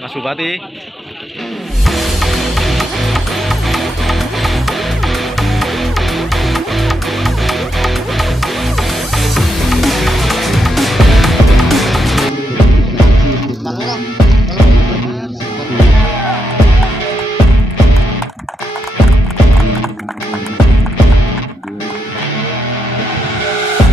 Mas Bupati.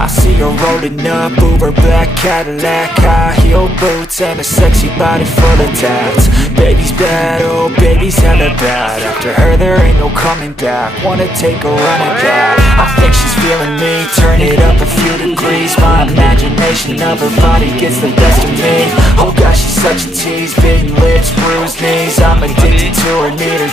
I see her rolling up, Uber black Cadillac High heel boots and a sexy body full of tats. Baby's bad, oh baby's hella bad. After her there ain't no coming back. Wanna take a run at that. I think she's feeling me, turn it up a few degrees. My imagination of her body gets the best of me. Oh she's such a tease, bitten lips, bruised knees. I'm addicted to her, need her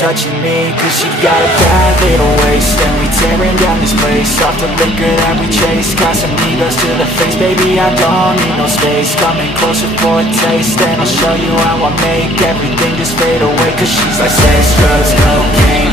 touching me Cause she got a bad little waist And we tearing down this place Off the liquor that we chase. Got some egos to the face, baby I don't need no space. Coming closer for a taste And I'll show you how I make everything just fade away. Cause she's like sex, drugs, cocaine